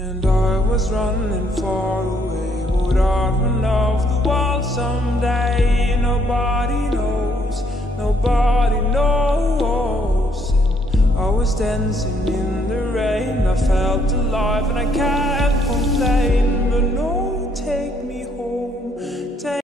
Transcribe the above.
And I was running far away. Would I run off the wall someday? Nobody knows, nobody knows. And I was dancing in the rain. I felt alive and I can't.